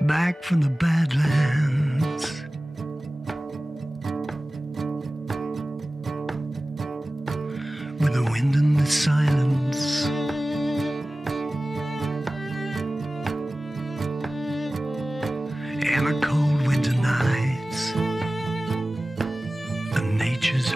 Back from the Badlands.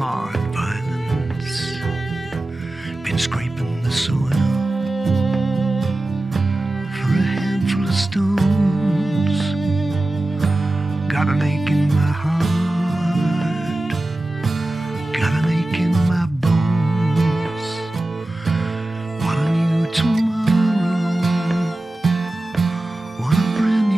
hard.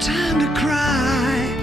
time to cry.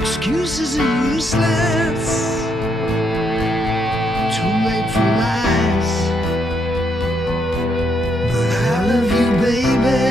Excuses are useless. Too late for lies. But I love you, baby.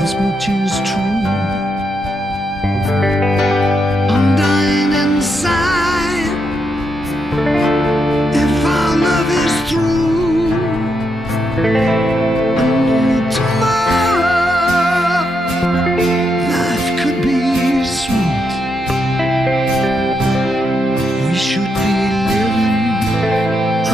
This much is true.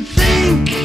think.